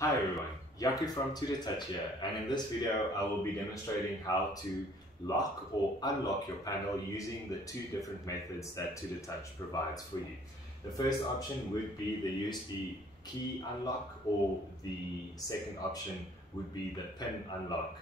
Hi everyone, Yaku from TutorTouch here and in this video I will be demonstrating how to lock or unlock your panel using the two different methods that TutorTouch provides for you. The first option would be the USB key unlock or the second option would be the pin unlock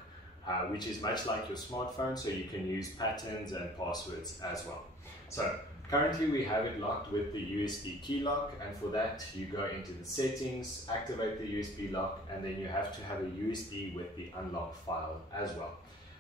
uh, which is much like your smartphone so you can use patterns and passwords as well. So Currently we have it locked with the USB key lock and for that you go into the settings, activate the USB lock and then you have to have a USB with the unlock file as well.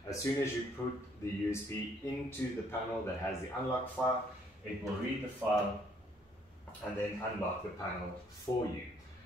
As soon as you put the USB into the panel that has the unlock file, it will read the file and then unlock the panel for you.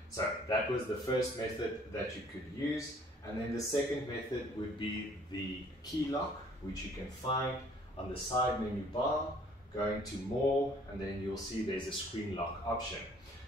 So that was the first method that you could use. And then the second method would be the key lock, which you can find on the side menu bar going to more, and then you'll see there's a screen lock option.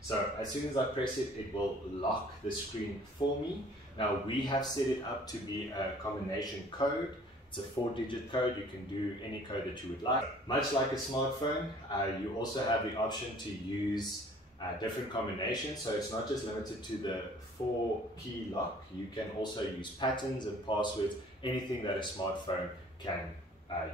So as soon as I press it, it will lock the screen for me. Now we have set it up to be a combination code. It's a four digit code. You can do any code that you would like. Much like a smartphone, uh, you also have the option to use uh, different combinations. So it's not just limited to the four key lock. You can also use patterns and passwords, anything that a smartphone can uh,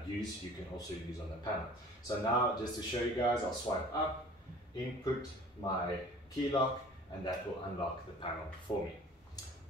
use, you can also use on the panel. So now just to show you guys, I'll swipe up, input my key lock, and that will unlock the panel for me.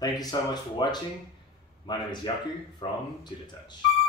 Thank you so much for watching. My name is Yaku from TutorTouch.